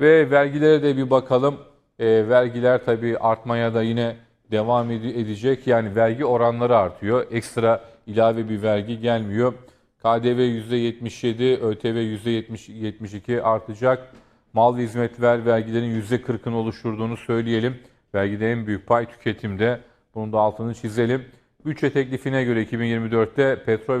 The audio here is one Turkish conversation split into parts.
Ve vergilere de bir bakalım. E, vergiler tabii artmaya da yine devam ede- edecek. Yani vergi oranları artıyor. Ekstra ilave bir vergi gelmiyor. KDV %77, ÖTV %72 artacak. Mal ve hizmet ver vergilerin %40'ını oluşturduğunu söyleyelim. Vergide en büyük pay tüketimde. Bunun da altını çizelim. Bütçe teklifine göre 2024'te petrol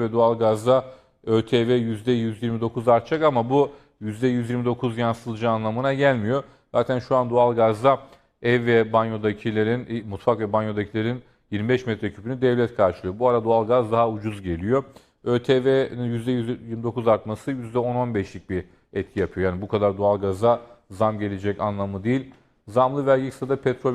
ve doğalgazda ÖTV %129 artacak ama bu %129 yansıtacağı anlamına gelmiyor. Zaten şu an doğalgazda ev ve banyodakilerin, mutfak ve banyodakilerin 25 metreküpünü devlet karşılıyor. Bu ara doğalgaz daha ucuz geliyor. ÖTV'nin %129 artması %10-15'lik bir etki yapıyor. Yani bu kadar doğalgaza zam gelecek anlamı değil. Zamlı vergi kısada petrol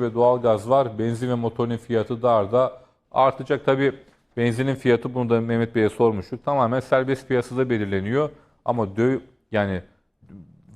ve doğalgaz var. Benzin ve motorun fiyatı da artacak. Tabii benzinin fiyatı bunu da Mehmet Bey'e sormuştuk. Tamamen serbest piyasada belirleniyor. Ama döv yani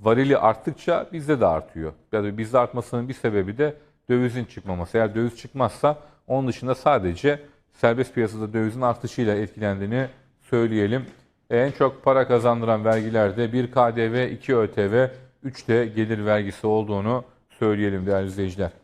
varili arttıkça bizde de artıyor. Yani bizde artmasının bir sebebi de dövizin çıkmaması. Eğer döviz çıkmazsa onun dışında sadece serbest piyasada dövizin artışıyla etkilendiğini söyleyelim. En çok para kazandıran vergilerde 1 KDV, 2 ÖTV, 3 de gelir vergisi olduğunu söyleyelim değerli izleyiciler.